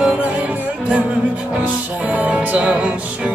อะไรเหมือนกันไม่ใช่เจ้าชู้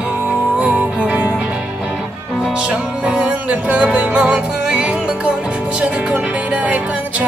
ฉัเลือนเดินเธอไปมองผู้หญิงบางคนเพราะฉันทุกคนไม่ได้ตั้งใจ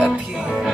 กับพี่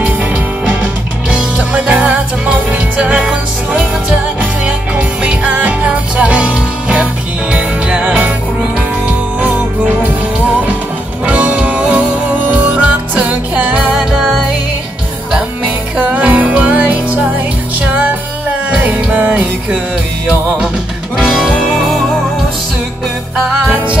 เคยยอม รู้สึกอึดอัดใจ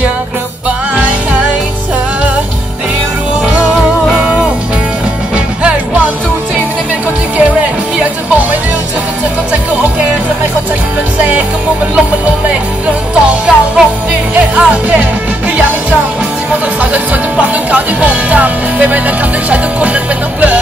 อยากระบายให้เธอได้รู้ Hey one two three ไม่ได้เป็นคนที่เกเรที่อยากจะบอกไม่ได้รู้จักแต่เธอเข้าใจก็โอเคถ้าไม่เข้าใจก็เป็นเซก็มัวมันลงมันลงเลยเรื่องต่อก้าวลง D A R K ก็อยากให้จำที่มองต้องสาวจะสวยจะปรับต้องขาวที่ผมจำไม่เป็นไรคำที่ใช้ทุกคนนั้นเป็นต้องเบลอ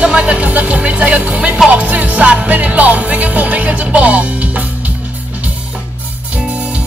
ทำไมแต่คำแต่คงในใจก็คงไม่บอกซื่อสัตย์ไม่ได้หลอกไม่แค่ผมไม่เคยจะบอก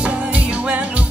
ใจอยู่แหวนลูก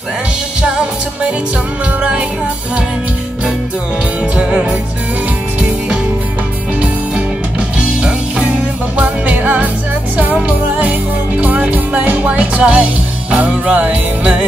แฟนก็จำเธอไม่ได้ทำอะไรพลาดไปแต่โดนเธอทุกทีบางคืนบางวันไม่อาจจะทำอะไรห่วงคอยทำไมไว้ใจ อะไรไม่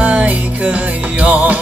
ไม่เคยยอม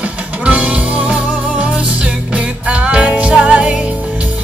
รู้สึกอึดอัดใจ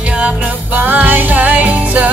อยากระบายให้เธอ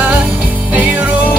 ได้รู้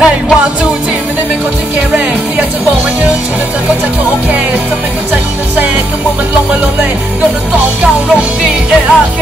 Hey one two three ไม่ได้เป็นคนที่เกเรแค่อยากจะบอกไม่เยอะช่วยเธอเข้าใจก็โอเคถ้าไม่เข้าใจก็เป็นเซก็มัวมันลงมาลงเลยโดนต่อเก้าลง D A R K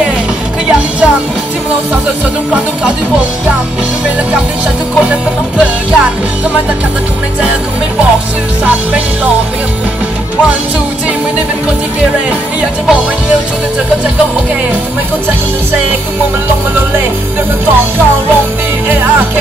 แค่อยากให้จำที่มันเราสาวสวยๆทุกครั้งทุกคราวที่ผมจำเป็นเวรกรรมที่ฉันทุกคนนั้นเป็นต้องเผลอกันทำไมแต่คำแต่คงในใจคงไม่ กซื่อสัตย์ไม่ได้หลอกไม่กับคุณวันจูจีไม่ได้เป็นคนที่เกเรอยากจะบอกไม่เดียวชูแเธอเข้าใจก็โอเคทำไมคนใจคนนั้นเซกูมังมันลงมาโลเลเดินมันตอเข้าลงดีเออาร์เค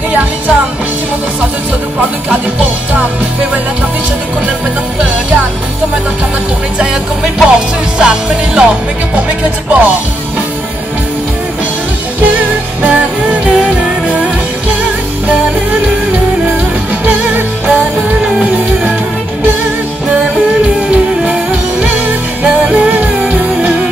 ก็อยากให้จำที่มันต้องสอนจนเธอทุกความด้วยการที่ผมทำไม่เวลาทำที่ฉันทุกคนนั้นไป็ต้องเผลอกันทำไมต้องทำตะกุกในใจก็ไม่บอกซื่อสัตย์ไม่ได้หลอกไม่กับผมไม่เคยจะบอก